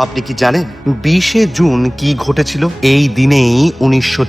আপনি কি জানেন বিশে জুন কি ঘটেছিল? এই দিনেই উনিশশো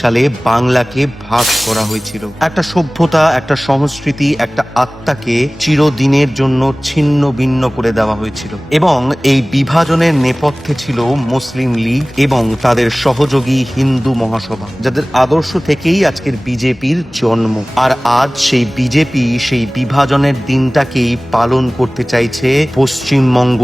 সালে বাংলাকে ভাগ করা হয়েছিল। একটা সভ্যতা, একটা সংস্কৃতি, একটা আত্মাকে চিরদিনের জন্য ছিন্ন ভিন্ন করে দেওয়া হয়েছিল। এবং এই বিভাজনের নেপথ্যে ছিল মুসলিম লীগ এবং তাদের সহযোগী হিন্দু মহাসভা, যাদের আদর্শ থেকেই আজকের বিজেপির জন্ম। আর আজ সেই বিজেপি সেই বিভাজনের দিনটাকেই পালন করতে চাইছে পশ্চিমবঙ্গ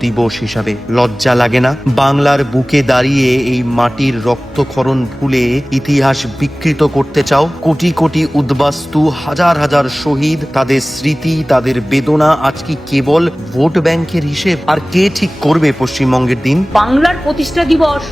দিবস হিসাবে। লজ্জা লাগে না? বাংলার বুকে দাঁড়িয়ে এই মাটির রক্তক্ষরণ ভুলে ইতিহাস বিকৃত করতে চাও? কোটি কোটি উদ্বাস্তু হাজার হাজার শহীদ তাদের স্মৃতি তাদের বেদনা আজ কি কেবল ভোট ব্যাংকের হিসেব? আর কে ঠিক করবে পশ্চিমবঙ্গের দিন? বাংলার প্রতিষ্ঠা দিবস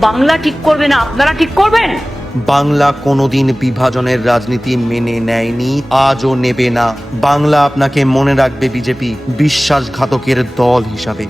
বাংলা ঠিক করবে না আপনারা ঠিক করবেন? বাংলা কোনোদিন বিভাজনের রাজনীতি মেনে নেয়নি আজও নেবে না। বাংলা আপনাকে মনে রাখবে বিজেপি বিশ্বাসঘাতকের দল হিসাবে।